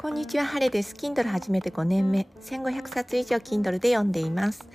こんにちは、ハレです。Kindle 始めて5年目、1500冊以上 Kindle で読んでいます。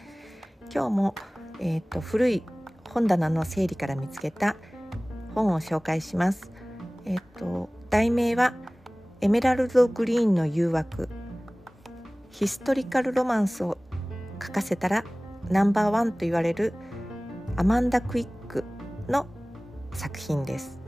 今日も、えーと、古い本棚の整理から見つけた本を紹介します。えっ、ー、と題名はエメラルドグリーンの誘惑ヒストリカルロマンスを書かせたらナンバーワンと言われるアマンダ・クイックの作品です。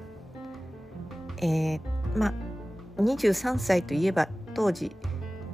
えー、まあ23歳といえば当時、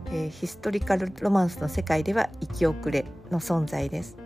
えー、ヒストリカルロマンスの世界では生き遅れの存在です。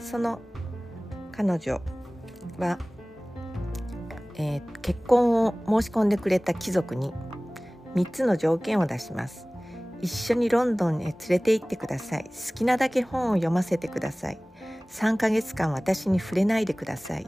その彼女は、えー、結婚を申し込んでくれた貴族に3つの条件を出します。一緒にロンドンへ連れて行ってください。好きなだけ本を読ませてください。3ヶ月間私に触れないでください。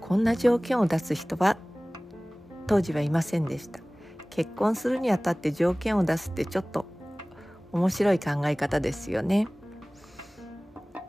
こんな条件を出す人は当時はいませんでした。結婚するにあたって条件を出すってちょっと面白い考え方ですよね。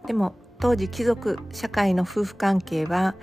でも当時貴族社会の夫婦関係は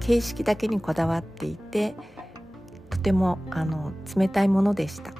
形式だけにこだわっていてとてもあの冷たいものでした。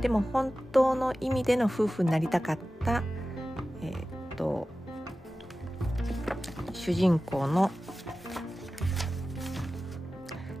でも本当の意味での夫婦になりたかったえー、っと主人公の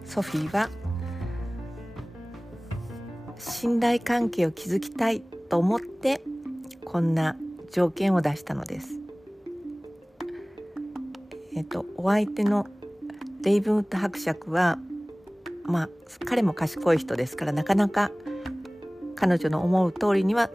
ソフィーは信頼関係を築きたいと思ってこんな条件を出したのです。えっと、お相手のレイブンウッド伯爵はまあ彼も賢い人ですからなかなか彼女の思う通りには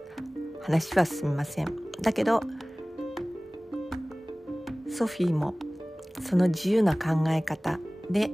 話は進みません。だけどソフィーもその自由な考え方で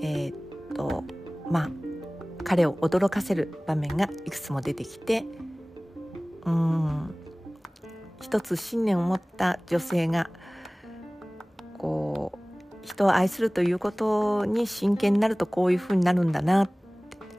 えー、っとまあ彼を驚かせる場面がいくつも出てきてうん一つ信念を持った女性がこう人を愛するということに真剣になるとこういうふうになるんだな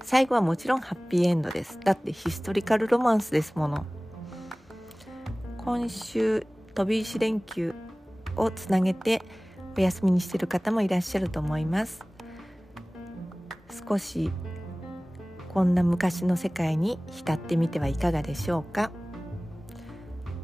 最後はもちろんハッピーエンドです。だってヒストリカルロマンスですもの。今週飛び石連休をつなげてお休みにしてる方もいらっしゃると思います。少しこんな昔の世界に浸ってみてはいかがでしょうか？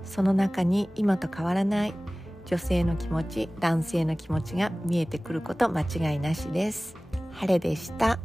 その中に今と変わらない女性の気持ち男性の気持ちが見えてくること間違いなしです。晴れでした。